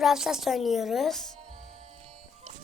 Rafsas oynuyoruz.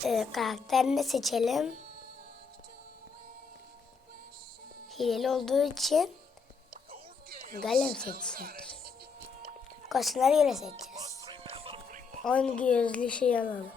Ee, karakterini seçelim. Hileli olduğu için Galem seçsek. Koşullara göre seçeceğiz. 10 gözlü şey alalım.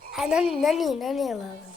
Ha nani nani nani alalım.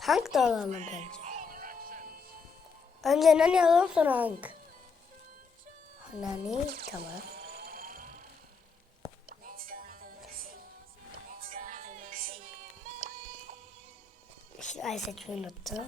Hank da alalım bence. Önce nani alalım sonra Hank. Nani tamam. Şimdi ay seçmeyi unuttum.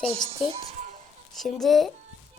Seçtik. Şimdi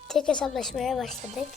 tek hesaplaşmaya başladık.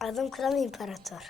Adım Kral İmparator.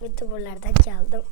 Youtuberlardan çaldım.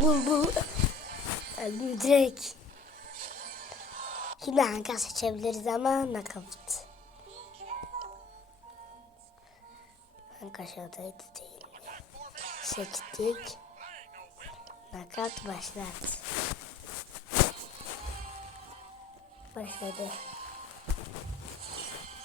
Bu bu. Öldüm direkt. Şimdi hangi seçebiliriz ama nakavt. Hangi aşağıdaydı değil? Seçtik. Nakat başlat. Başladı.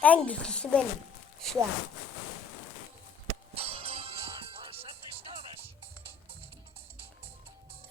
En güçlüsü benim. Şu an.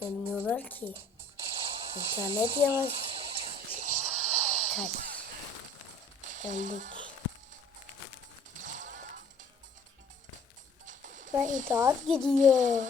Bilmiyorlar ki. İnternet yavaş. Kaç. Öldük. Ben itaat gidiyor.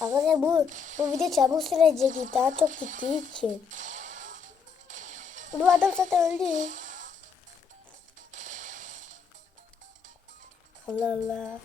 Arkadaşlar bu, bu video çabuk sürecek. İtaat çok gittiği için. Bu adam zaten öldü. Allah Allah.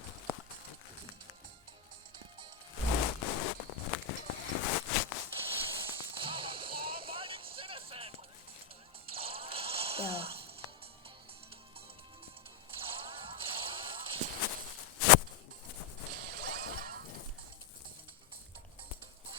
Ya.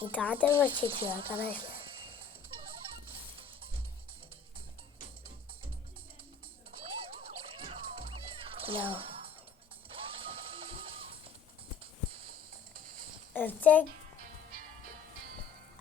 İnternet var çekiyor arkadaşlar. Ya. Öpecek.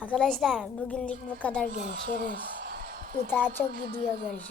Arkadaşlar bugünlük bu kadar görüşürüz. İnternet çok gidiyor görüşürüz.